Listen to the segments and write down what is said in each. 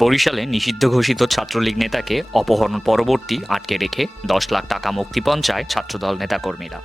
বরিশালে নিষিদ্ধ ঘোষিত ছাত্রলীগ নেতাকে অপহরণ পরবর্তী আটকে রেখে দশ লাখ টাকা মুক্তিপণ চায় ছাত্রদল নেতাকর্মীরা।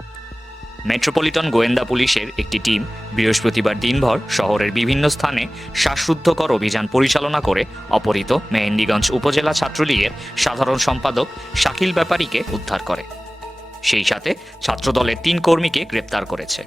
মেট্রোপলিটন গোয়েন্দা পুলিশের একটি টিম বৃহস্পতিবার দিনভর শহরের বিভিন্ন স্থানে শ্বাসরুদ্ধকর অভিযান পরিচালনা করে অপহৃত মেহেন্দিগঞ্জ উপজেলা ছাত্রলীগের সাধারণ সম্পাদক শাকিল ব্যাপারীকে উদ্ধার করে। সেই সাথে ছাত্রদলের তিন কর্মীকে গ্রেপ্তার করেছে।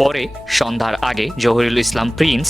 পরে সন্ধ্যার আগে জহিরুল ইসলাম প্রিন্স,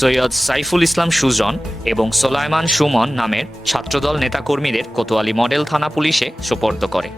সৈয়দ সাইফুল ইসলাম সুজন এবং সোলাইমান সুমন নামের ছাত্রদল নেতাকর্মীদের কোতোয়ালি মডেল থানা পুলিশে সোপর্দ করে।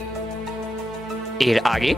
এর আগে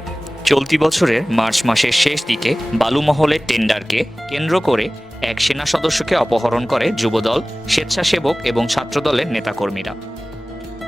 চলতি বছরের মার্চ মাসের শেষ দিকে বালুমহলের টেন্ডারকে কেন্দ্র করে এক সেনা সদস্যকে অপহরণ করে যুবদল, স্বেচ্ছাসেবক এবং ছাত্রদলের নেতাকর্মীরা।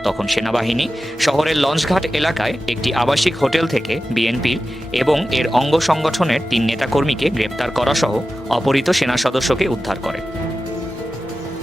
তখন সেনাবাহিনী শহরের লঞ্চঘাট এলাকায় একটি আবাসিক হোটেল থেকে বিএনপির এবং এর অঙ্গ সংগঠনের তিন নেতাকর্মীকে গ্রেপ্তার করা সহ অপহৃত সেনা সদস্যকে উদ্ধার করে।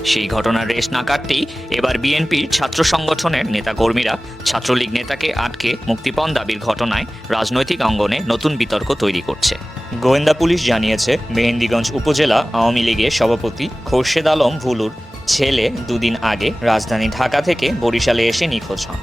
সেই ঘটনার রেশ না কাটতেই এবার বিএনপির ছাত্র সংগঠনের নেতাকর্মীরা ছাত্রলীগ নেতাকে আটকে মুক্তিপণ দাবির ঘটনায় রাজনৈতিক অঙ্গনে নতুন বিতর্ক তৈরি করছে। গোয়েন্দা পুলিশ জানিয়েছে, মেহেন্দিগঞ্জ উপজেলা আওয়ামী লীগের সভাপতি খোরশেদ আলম ভুলুর ছেলে দুদিন আগে রাজধানী ঢাকা থেকে বরিশালে এসে নিখোঁজ হন।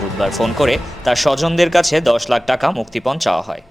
বুধবার ফোন করে তার স্বজনদের কাছে দশ লাখ টাকা মুক্তিপণ চাওয়া হয়।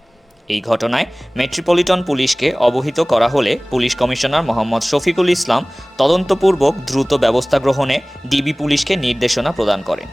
এই ঘটনায় মেট্রোপলিটন পুলিশকে অবহিত করা হলে পুলিশ কমিশনার মোহাম্মদ শফিকুল ইসলাম তদন্তপূর্বক দ্রুত ব্যবস্থা গ্রহণে ডিবি পুলিশকে নির্দেশনা প্রদান করেন।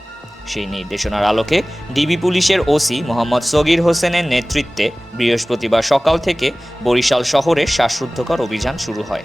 সেই নির্দেশনার আলোকে ডিবি পুলিশের ওসি মোহাম্মদ সগির হোসেনের নেতৃত্বে বৃহস্পতিবার সকাল থেকে বরিশাল শহরে শ্বাসরুদ্ধকর অভিযান শুরু হয়।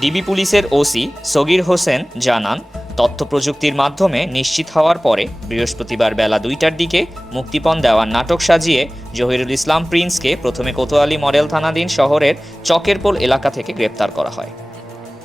ডিবি পুলিশের ওসি সগির হোসেন জানান, তথ্য প্রযুক্তির মাধ্যমে নিশ্চিত হওয়ার পরে বৃহস্পতিবার বেলা দুইটার দিকে মুক্তিপণ দেওয়ার নাটক সাজিয়ে জহিরুল ইসলাম প্রিন্সকে প্রথমে কোতোয়ালি মডেল থানাধীন শহরের চকেরপোল এলাকা থেকে গ্রেপ্তার করা হয়।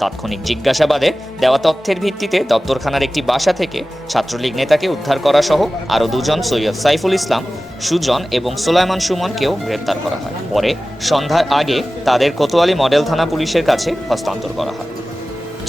তাৎক্ষণিক জিজ্ঞাসাবাদে দেওয়া তথ্যের ভিত্তিতে দপ্তরখানার একটি বাসা থেকে ছাত্রলীগ নেতাকে উদ্ধার করা সহ আরও দুজন সৈয়দ সাইফুল ইসলাম, সুজন এবং সোলাইমান সুমনকেও গ্রেপ্তার করা হয়। পরে সন্ধ্যার আগে তাদের কোতোয়ালি মডেল থানা পুলিশের কাছে হস্তান্তর করা হয়।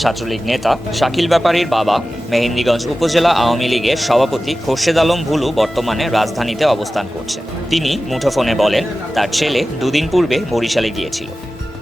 ছাত্রলীগ নেতা শাকিল ব্যাপারীর বাবা মেহেন্দিগঞ্জ উপজেলা আওয়ামী লীগের সভাপতি খোরশেদ আলম ভুলু বর্তমানে রাজধানীতে অবস্থান করছেন। তিনি মুঠোফোনে বলেন, তার ছেলে দুদিন পূর্বে বরিশালে গিয়েছিল।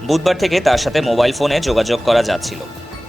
বুধবার থেকে তার সাথে মোবাইল ফোনে যোগাযোগ করা যাচ্ছিল।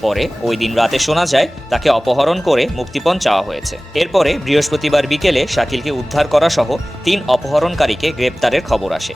পরে ওই দিন রাতে শোনা যায়, তাকে অপহরণ করে মুক্তিপণ চাওয়া হয়েছে। এরপরে বৃহস্পতিবার বিকেলে শাকিলকে উদ্ধার করা সহ তিন অপহরণকারীকে গ্রেপ্তারের খবর আসে।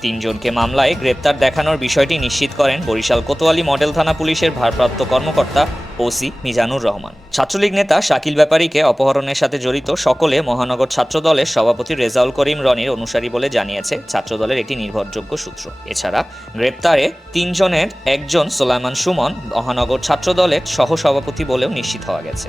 তিনজনকে মামলায় গ্রেপ্তার দেখানোর বিষয়টি নিশ্চিত করেন বরিশাল কোতোয়ালি মডেল থানা পুলিশের ভারপ্রাপ্ত কর্মকর্তা ওসি মিজানুর রহমান। ছাত্রলীগ নেতা শাকিল ব্যাপারীকে অপহরণের সাথে জড়িত সকলে মহানগর ছাত্রদলের সভাপতি রেজাউল করিম রনির অনুসারী বলে জানিয়েছে ছাত্রদলের একটি নির্ভরযোগ্য সূত্র। এছাড়া গ্রেপ্তারে তিনজনের একজন সোলাইমান সুমন, মহানগর ছাত্রদলের সহসভাপতি বলেও নিশ্চিত হওয়া গেছে।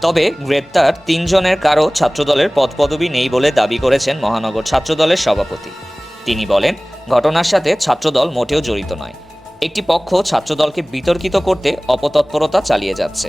তবে গ্রেপ্তার তিনজনের কারও ছাত্রদলের পদপদবি নেই বলে দাবি করেছেন মহানগর ছাত্রদলের সভাপতি। তিনি বলেন, ঘটনার সাথে ছাত্রদল মোটেও জড়িত নয়। একটি পক্ষ ছাত্রদলকে বিতর্কিত করতে অপতৎপরতা চালিয়ে যাচ্ছে।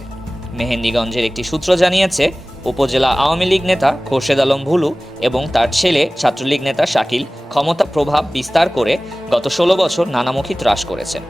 মেহেন্দিগঞ্জের একটি সূত্র জানিয়েছে, উপজেলা আওয়ামী লীগ নেতা খোরশেদ আলম ভুলু এবং তার ছেলে ছাত্রলীগ নেতা শাকিল ক্ষমতা প্রভাব বিস্তার করে গত ষোলো বছর নানামুখী ত্রাস করেছেন।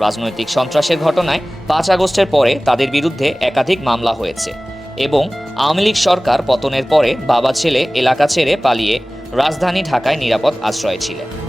রাজনৈতিক সন্ত্রাসের ঘটনায় পাঁচ আগস্টের পরে তাদের বিরুদ্ধে একাধিক মামলা হয়েছে এবং আওয়ামী লীগ সরকার পতনের পরে বাবা ছেলে এলাকা ছেড়ে পালিয়ে রাজধানী ঢাকায় নিরাপদ আশ্রয় ছিলেন।